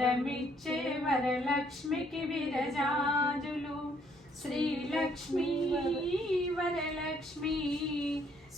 వరమిచ్చే వరలక్ష్మికి విరజాజులు. శ్రీలక్ష్మి వరలక్ష్మి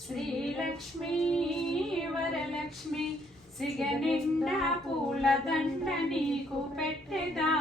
శ్రీలక్ష్మి వరలక్ష్మి. సిగనిండా పూల దండ నీకు పెట్టెదా?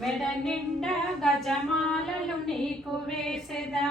మెడ నిండా గజమాలలు నీకు వేసెదా?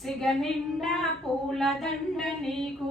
సిగనిండా పూల దండ నీకు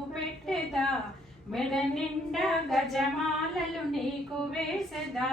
మెడ నిండా గజమాలలు నీకు వేసెదా?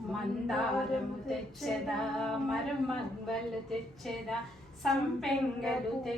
మందారము తెచ్చెదా? మరుమగ్గలు తెచ్చెదా? సంపెంగలు తె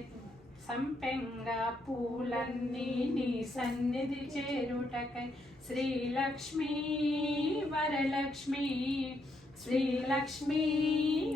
సంపెంగ పూలన్నీ నీ సన్నిధి చేరుటకై. శ్రీలక్ష్మి వరలక్ష్మి శ్రీలక్ష్మి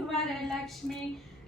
వరలక్ష్మి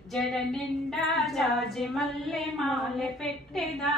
జడ నిండా జాజి మల్లె మాలె పెట్టెదా?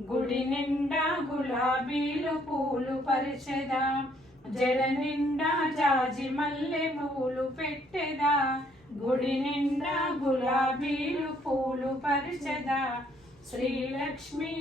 గుడి నిండా గులాబీలు పూలు పరిచెదా. జల నిండా జాజి మల్లె పూలు పెట్టెదా. గుడి నిండా గులాబీలు పూలు పరిచెదా. శ్రీలక్ష్మి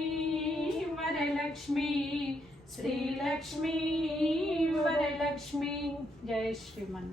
వరలక్ష్మి శ్రీలక్ష్మి వరలక్ష్మి. జయ శ్రీమన్న